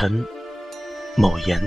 臣某言：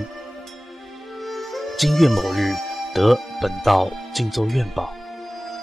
今月某日，得本道静奏院报，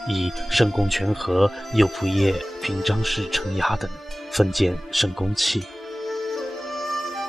以圣公权和右仆射平章事承雅等分见圣公器。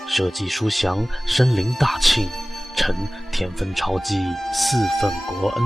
社稷书祥，生灵大庆，臣天分朝祭，四份国恩，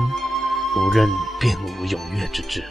无任便无踊跃之志。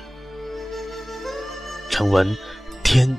臣闻天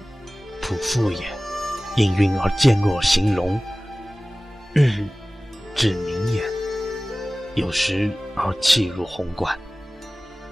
普覆也，应运而渐若形容，日至明也，有时而气如宏观。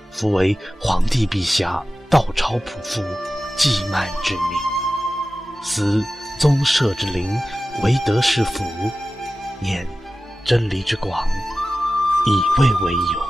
夫为皇帝陛下，道超普覆，祭慢之命，思宗社之灵。唯德是福，念真理之广，以未为有。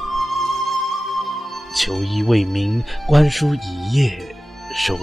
求医为民，观书以业，收狱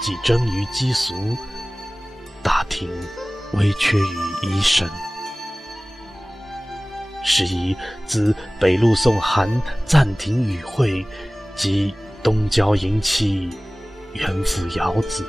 即征于积俗，大庭微缺于医生。是以自北路送寒，暂停与会，及东郊迎妻，远赴遥子。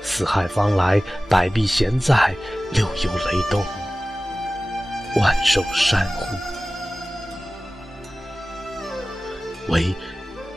四海方来，百弊咸在，六游雷动，万寿山呼。唯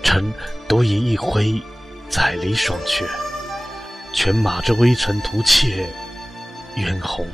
臣独以一挥，载离双阙，犬马之微尘图切，渊鸿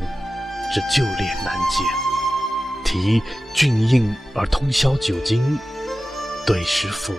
之旧烈难解。提俊硬而通宵酒精，对时服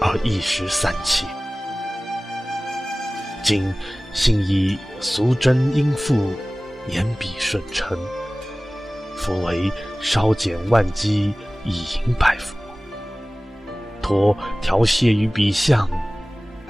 而一时三气。今幸以俗真应付，言笔顺承。夫为稍减万机，以迎百福。托调泻于笔相，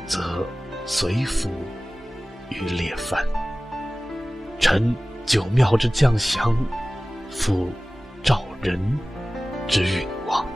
则随服于列藩。臣九庙之将降，夫照人之允望。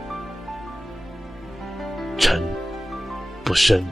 臣不胜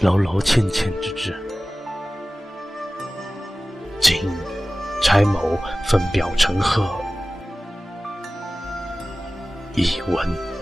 劳劳歉歉之志。今差某分表陈贺，以闻。